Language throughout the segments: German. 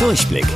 Durchblick.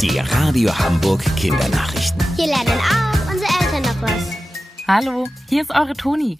Die Radio Hamburg Kindernachrichten. Hier lernen auch unsere Eltern noch was. Hallo, hier ist eure Toni.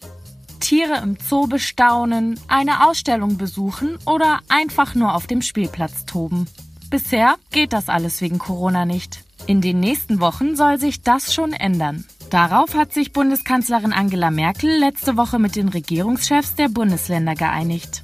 Tiere im Zoo bestaunen, eine Ausstellung besuchen oder einfach nur auf dem Spielplatz toben. Bisher geht das alles wegen Corona nicht. In den nächsten Wochen soll sich das schon ändern. Darauf hat sich Bundeskanzlerin Angela Merkel letzte Woche mit den Regierungschefs der Bundesländer geeinigt.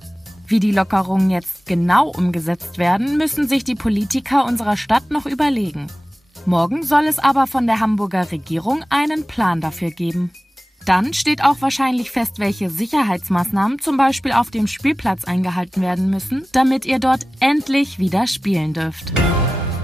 Wie die Lockerungen jetzt genau umgesetzt werden, müssen sich die Politiker unserer Stadt noch überlegen. Morgen soll es aber von der Hamburger Regierung einen Plan dafür geben. Dann steht auch wahrscheinlich fest, welche Sicherheitsmaßnahmen zum Beispiel auf dem Spielplatz eingehalten werden müssen, damit ihr dort endlich wieder spielen dürft.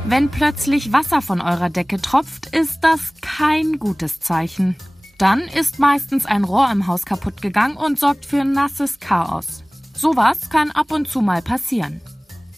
Wenn plötzlich Wasser von eurer Decke tropft, ist das kein gutes Zeichen. Dann ist meistens ein Rohr im Haus kaputt gegangen und sorgt für nasses Chaos. Sowas kann ab und zu mal passieren.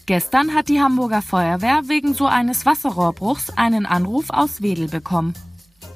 Gestern hat die Hamburger Feuerwehr wegen so eines Wasserrohrbruchs einen Anruf aus Wedel bekommen.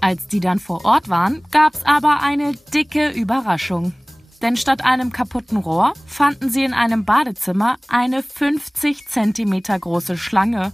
Als die dann vor Ort waren, gab's aber eine dicke Überraschung. Denn statt einem kaputten Rohr fanden sie in einem Badezimmer eine 50 Zentimeter große Schlange.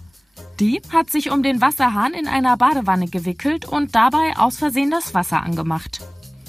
Die hat sich um den Wasserhahn in einer Badewanne gewickelt und dabei aus Versehen das Wasser angemacht.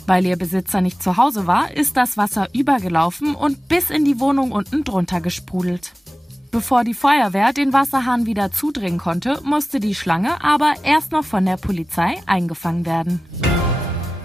Weil ihr Besitzer nicht zu Hause war, ist das Wasser übergelaufen und bis in die Wohnung unten drunter gesprudelt. Bevor die Feuerwehr den Wasserhahn wieder zudrehen konnte, musste die Schlange aber erst noch von der Polizei eingefangen werden.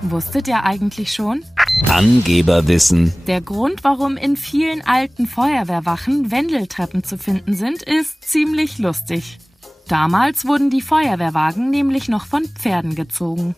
Wusstet ihr eigentlich schon? Angeberwissen. Der Grund, warum in vielen alten Feuerwehrwachen Wendeltreppen zu finden sind, ist ziemlich lustig. Damals wurden die Feuerwehrwagen nämlich noch von Pferden gezogen.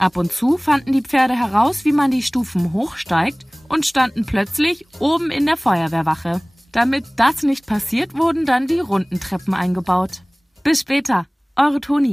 Ab und zu fanden die Pferde heraus, wie man die Stufen hochsteigt und standen plötzlich oben in der Feuerwehrwache. Damit das nicht passiert, wurden dann die runden Treppen eingebaut. Bis später, eure Toni.